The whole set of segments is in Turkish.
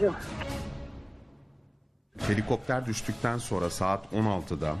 Bakacağım. Helikopter düştükten sonra saat 16'da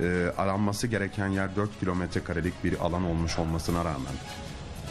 e, aranması gereken yer 4 kilometre karelik bir alan olmuş olmasına rağmen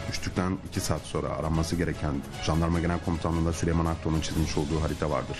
düştükten 2 saat sonra aranması gereken Jandarma Genel Komutanlığı'nda Süleyman Akdoğan'ın çizmiş olduğu harita vardır.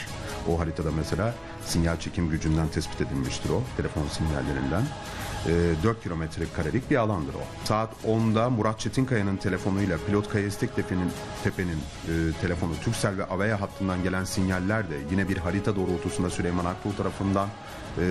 O haritada mesela sinyal çekim gücünden tespit edilmiştir o telefon sinyallerinden. E, 4 kilometre karelik bir alandır o. Saat 10'da Murat Çetinkaya'nın telefonuyla pilot Kaya İstektepe'nin Tepe'nin e, telefonu Türksel ve Avaya hattından gelen sinyaller de yine bir harita doğrultusunda Süleyman Akdoğan tarafından e,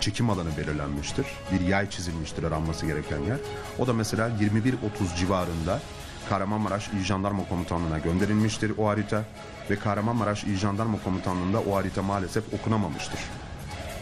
çekim alanı belirlenmiştir. Bir yay çizilmiştir aranması gereken yer. O da mesela 21.30 civarında Kahramanmaraş İl Jandarma Komutanlığı'na gönderilmiştir o harita ve Kahramanmaraş İl Jandarma Komutanlığı'nda o harita maalesef okunamamıştır.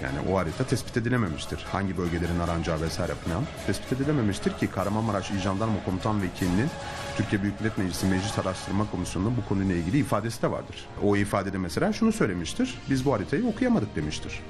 Yani o harita tespit edilememiştir. Hangi bölgelerin aranacağı vesaire falan tespit edilememiştir ki Kahramanmaraş İl Jandarma Komutan Vekilinin Türkiye Büyük Millet Meclisi Meclis Araştırma Komisyonu'nda bu konuyla ilgili ifadesi de vardır. O ifadede mesela şunu söylemiştir. Biz bu haritayı okuyamadık demiştir.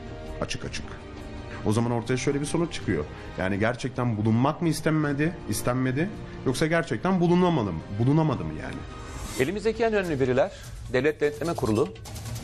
Açık açık. O zaman ortaya şöyle bir sonuç çıkıyor. Yani gerçekten bulunmak mı istenmedi, istenmedi yoksa gerçekten bulunamadı mı, bulunamadı mı yani? Elimizdeki en önemli veriler Devlet Denetleme Kurulu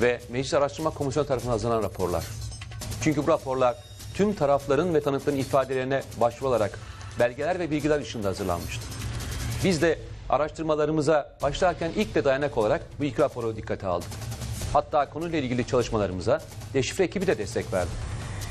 ve Meclis Araştırma Komisyonu tarafından hazırlanan raporlar. Çünkü bu raporlar tüm tarafların ve tanıkların ifadelerine başvurularak belgeler ve bilgiler ışığında hazırlanmıştır. Biz de araştırmalarımıza başlarken ilk de dayanak olarak bu iki raporu dikkate aldık. Hatta konuyla ilgili çalışmalarımıza deşifre ekibi de destek verdi.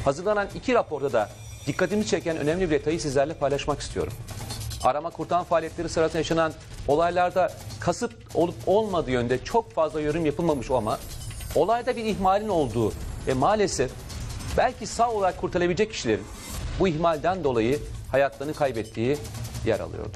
Hazırlanan iki raporda da dikkatimi çeken önemli bir detayı sizlerle paylaşmak istiyorum. Arama kurtarma faaliyetleri sırasında yaşanan olaylarda kasıt olup olmadığı yönde çok fazla yorum yapılmamış ama olayda bir ihmalin olduğu ve maalesef belki sağ olarak kurtarabilecek kişilerin bu ihmalden dolayı hayatlarını kaybettiği yer alıyordu.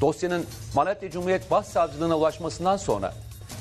Dosyanın Malatya Cumhuriyet Başsavcılığına ulaşmasından sonra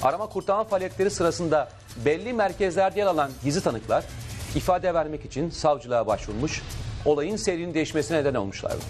arama kurtarma faaliyetleri sırasında belli merkezlerde yer alan gizli tanıklar ifade vermek için savcılığa başvurmuş, olayın seyrinin değişmesine neden olmuşlardı.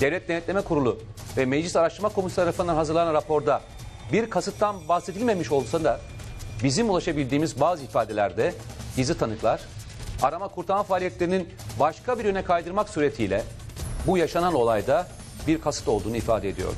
Devlet Denetleme Kurulu ve Meclis Araştırma Komisyonu tarafından hazırlanan raporda bir kasıttan bahsedilmemiş olsa da bizim ulaşabildiğimiz bazı ifadelerde gizli tanıklar arama kurtarma faaliyetlerinin başka bir yöne kaydırmak suretiyle bu yaşanan olayda bir kasıt olduğunu ifade ediyordu.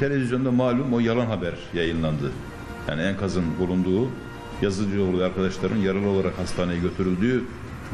Televizyonda malum o yalan haber yayınlandı. Yani enkazın bulunduğu Yazıcıoğlu arkadaşların yaralı olarak hastaneye götürüldüğü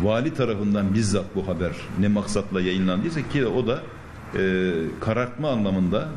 vali tarafından bizzat bu haber ne maksatla yayınlandıysa ki o da e, karartma anlamında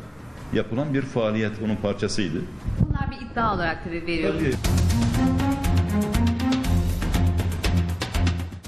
yapılan bir faaliyet onun parçasıydı. Bunlar bir iddia olarak tabii veriyorum. Tabii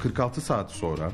46 saat sonra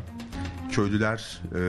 köylüler e,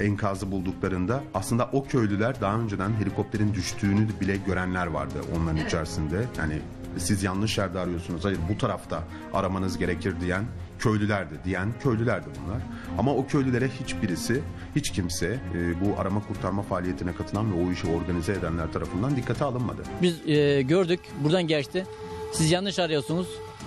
enkazı bulduklarında aslında o köylüler daha önceden helikopterin düştüğünü bile görenler vardı onların içerisinde. Yani siz yanlış yerde arıyorsunuz. Hayır bu tarafta aramanız gerekir diyen köylülerdi. Diyen köylülerdi bunlar. Ama o köylülere hiçbirisi, hiç kimse e, bu arama kurtarma faaliyetine katılan ve o işi organize edenler tarafından dikkate alınmadı. Biz e, gördük buradan geçti. Siz yanlış arıyorsunuz.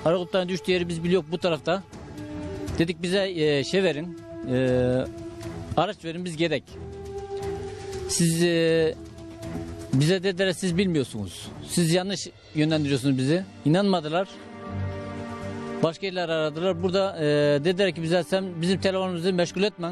Helikopterin düştüğü yeri biz biliyoruz bu tarafta. Dedik bize e, şey verin. e, araç verin biz gerek. Siz e, bize dediler siz bilmiyorsunuz. Siz yanlış yönlendiriyorsunuz bizi. İnanmadılar. Başka yerler aradılar. Burada e, dediler ki bize sen bizim telefonumuzu meşgul etme.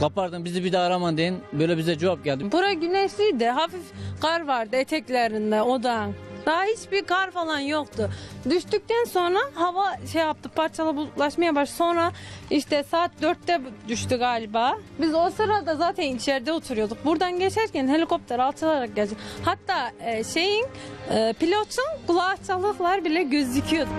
Kapardın bizi bir daha araman deyin. Böyle bize cevap geldi. Bura güneşliydi. Hafif kar vardı eteklerinde odan. Daha hiçbir kar falan yoktu. Düştükten sonra hava şey yaptı parçalı bulutlaşmaya başladı. Sonra işte saat 4'te düştü galiba. Biz o sırada zaten içeride oturuyorduk. Buradan geçerken helikopter alçalarak gelecek. Hatta e, şeyin e, pilotun kulağı çalıklar bile gözüküyordu.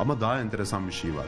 Ama daha enteresan bir şey var.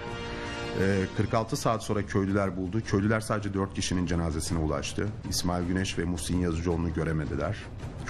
Ee, 46 saat sonra köylüler buldu. Köylüler sadece 4 kişinin cenazesine ulaştı. İsmail Güneş ve Muhsin Yazıcıoğlu'nu göremediler.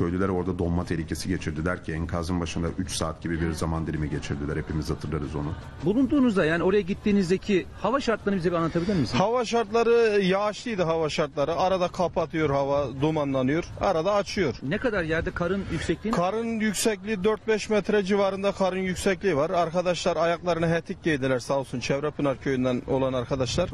Köylüler orada donma tehlikesi geçirdiler ki enkazın başında 3 saat gibi bir zaman dilimi geçirdiler. Hepimiz hatırlarız onu. Bulunduğunuzda yani oraya gittiğinizdeki hava şartlarını bize bir anlatabilir misiniz? Hava şartları yağışlıydı hava şartları. Arada kapatıyor hava, dumanlanıyor. Arada açıyor. Ne kadar yerde karın yüksekliği? Karın yüksekliği 4-5 metre civarında karın yüksekliği var. Arkadaşlar ayaklarına hetik giydiler sağ olsun Çevrepınar köyünden olan arkadaşlar.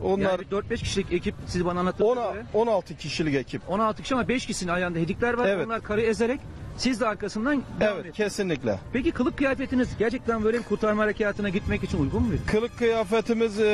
Onlar yani 4-5 kişilik ekip siz bana göre 16 kişilik ekip. 16 kişi ama 5 kişinin ayağında hedikler var. Evet. Onlar karı ezerek Siz de arkasından devam Evet ettiniz. kesinlikle. Peki kılık kıyafetiniz gerçekten böyle bir kurtarma harekatına gitmek için uygun muydu? Kılık kıyafetimiz e,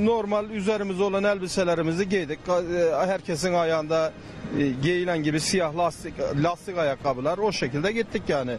normal üzerimizde olan elbiselerimizi giydik. E, herkesin ayağında e, giyilen gibi siyah lastik lastik ayakkabılar o şekilde gittik yani.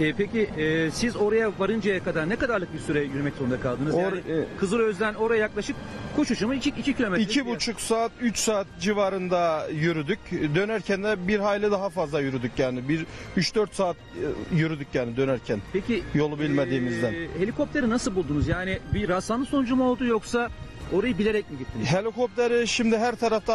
Ee, peki e, siz oraya varıncaya kadar ne kadarlık bir süre yürümek zorunda kaldınız? Or- yani e- Kızılöz'den oraya yaklaşık kuş uçumu 2 kilometre. İki buçuk saat, üç saat civarında yürüdük. Dönerken de bir hayli daha fazla yürüdük yani. Bir üç dört saat e, yürüdük yani dönerken. Peki Yolu bilmediğimizden. e, helikopteri nasıl buldunuz? Yani bir rastlantı sonucu mu oldu yoksa orayı bilerek mi gittiniz? Helikopteri şimdi her tarafta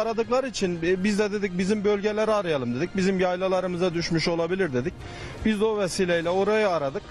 aradıkları için e, biz de dedik bizim bölgeleri arayalım dedik. Bizim yaylalarımıza düşmüş olabilir dedik. Biz de o vesileyle orayı aradık.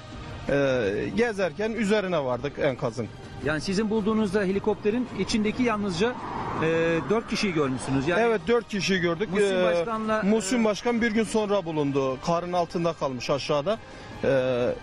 E, gezerken üzerine vardık enkazın. Yani sizin bulduğunuzda helikopterin içindeki yalnızca e, 4 kişiyi görmüşsünüz. Yani evet dört kişi gördük. Muhsin E, Başkan'la, Muhsin e, Başkan bir gün sonra bulundu. Karın altında kalmış aşağıda. E,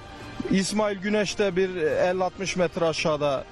İsmail Güneş de bir 50-60 metre aşağıda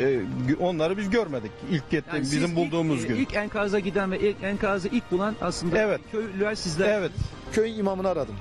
e, onları biz görmedik ilk yani gittiğim siz bizim bulduğumuz ilk, gün. ilk enkaza giden ve ilk enkazı ilk bulan aslında Evet. köylüler sizler. Evet. köyün imamını aradım.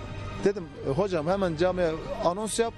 Dedim "E, hocam hemen camiye anons yap.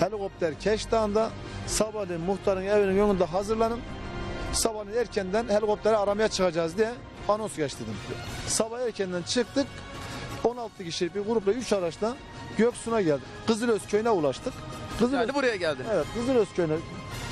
Helikopter Keşdağ'ında sabahleyin muhtarın evinin önünde hazırlanın. Sabahleyin erkenden helikopteri aramaya çıkacağız diye anons geç dedim. Sabah erkenden çıktık. 16 kişilik bir grupla 3 araçla Göksu'na geldik. Kızılöz köyüne ulaştık. Kızılöz, buraya geldi. evet, Kızılöz köyüne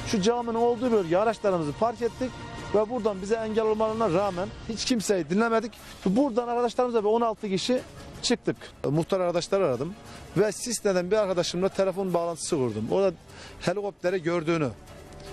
şu caminin olduğu bölgeye araçlarımızı park ettik. Ve buradan bize engel olmalarına rağmen hiç kimseyi dinlemedik. Buradan arkadaşlarımızla bir 16 kişi çıktık. Muhtar arkadaşları aradım. Ve Sisne'den bir arkadaşımla telefon bağlantısı kurdum. Orada helikopteri gördüğünü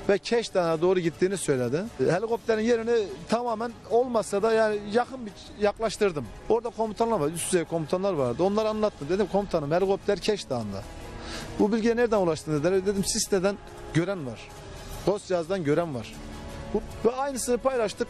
ve Keştan'a doğru gittiğini söyledi. Helikopterin yerini tamamen olmasa da yani yakın bir yaklaştırdım. Orada komutanlar var, üst düzey komutanlar vardı. Onları anlattım. Dedim komutanım helikopter Keşdağ'ında. Bu bilgiye nereden ulaştın dediler. Dedim Sisne'den gören var. Kosyaz'dan gören var. Bu- Ve aynısını paylaştık.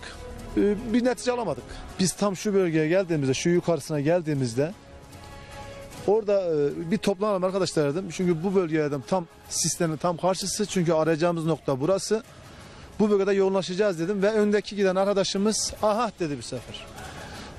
Ee, Bir netice alamadık. Biz tam şu bölgeye geldiğimizde, şu yukarısına geldiğimizde orada e, bir toplanalım arkadaşlar dedim. Çünkü bu bölgeye dedim tam sistemin tam karşısı. Çünkü arayacağımız nokta burası. Bu bölgede yoğunlaşacağız dedim ve öndeki giden arkadaşımız aha dedi bir sefer.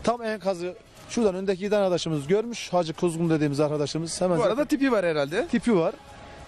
Tam enkazı şuradan öndeki giden arkadaşımız görmüş. Hacı Kuzgun dediğimiz arkadaşımız hemen Bu arada tipi var herhalde. tipi var.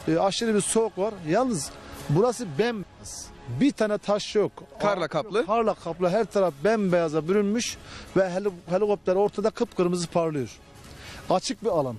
E, aşırı bir soğuk var. Yalnız burası bembeyaz. Bir tane taş yok. Karla kaplı. Karla kaplı. Her taraf bembeyaza bürünmüş ve heli- helikopter ortada kıpkırmızı parlıyor. Açık bir alan.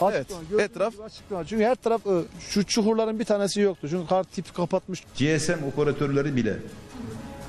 Açık Evet, alan. Gördüğünüz etraf. Açık bir alan. Çünkü her taraf e, şu çukurların bir tanesi yoktu. Çünkü kar tipi kapatmış. GSM operatörleri bile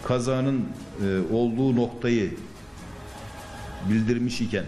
kazanın e, olduğu noktayı bildirmiş iken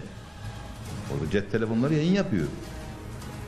orada cep telefonları yayın yapıyor.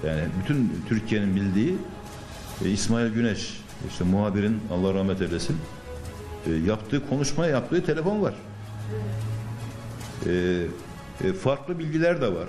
Yani bütün Türkiye'nin bildiği e, İsmail Güneş işte muhabirin Allah rahmet eylesin e, yaptığı konuşma yaptığı telefon var. E, farklı bilgiler de var.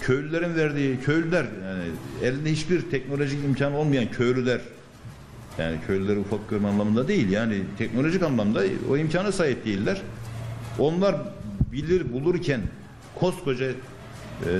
Köylülerin verdiği köylüler yani elinde hiçbir teknolojik imkan olmayan köylüler yani köylüleri ufak görme anlamında değil. Yani teknolojik anlamda o imkana sahip değiller. Onlar bilir bulurken koskoca e,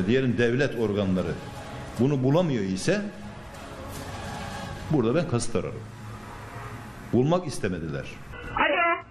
diyelim devlet organları bunu bulamıyor ise burada ben kasıt ararım. Bulmak istemediler. Alo.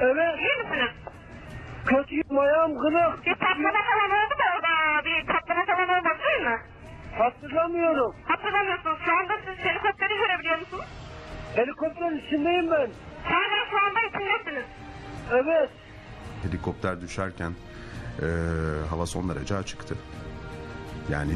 Evet. İyi misiniz? Kötüyüm ayağım kırık. Bir patlama falan oldu da orada bir patlama falan olmadı değil mi? Hatırlamıyorum. Hatırlamıyorsunuz. Şu anda siz helikopteri görebiliyor musunuz? Helikopterin içindeyim ben. Hala şu anda içindesiniz. Evet. Helikopter düşerken e, hava son derece açıktı. Yani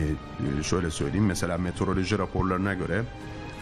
e, şöyle söyleyeyim mesela meteoroloji raporlarına göre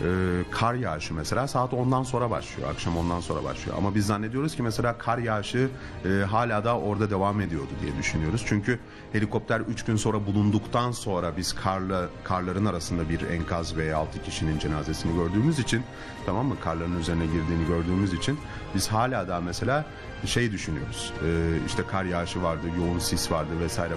e, kar yağışı mesela saat 10'dan sonra başlıyor. Akşam 10'dan sonra başlıyor. Ama biz zannediyoruz ki mesela kar yağışı e, hala da orada devam ediyordu diye düşünüyoruz. Çünkü helikopter 3 gün sonra bulunduktan sonra biz karla karların arasında bir enkaz veya 6 kişinin cenazesini gördüğümüz için tamam mı? Karların üzerine girdiğini gördüğümüz için biz hala da mesela şey düşünüyoruz. E, işte kar yağışı vardı, yoğun sis vardı vesaire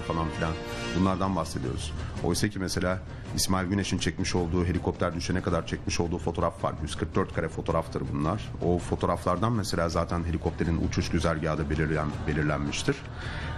falan filan. Bunlardan bahsediyoruz. Oysa ki mesela İsmail Güneş'in çekmiş olduğu helikopter düşene kadar çekmiş olduğu fotoğraf var. 144 kare fotoğraftır bunlar. O fotoğraflardan mesela zaten helikopterin uçuş güzergahı da belirlen, belirlenmiştir.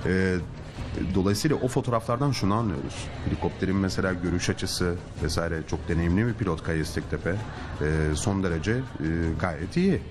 E, Dolayısıyla o fotoğraflardan şunu anlıyoruz. Helikopterin mesela görüş açısı vesaire çok deneyimli bir pilot Kayıs Tektepe. E, son derece e, gayet iyi.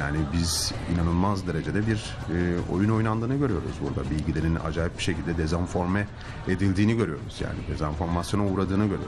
Yani biz inanılmaz derecede bir e, oyun oynandığını görüyoruz burada. Bilgilerin acayip bir şekilde dezenforme edildiğini görüyoruz. Yani dezenformasyona uğradığını görüyoruz.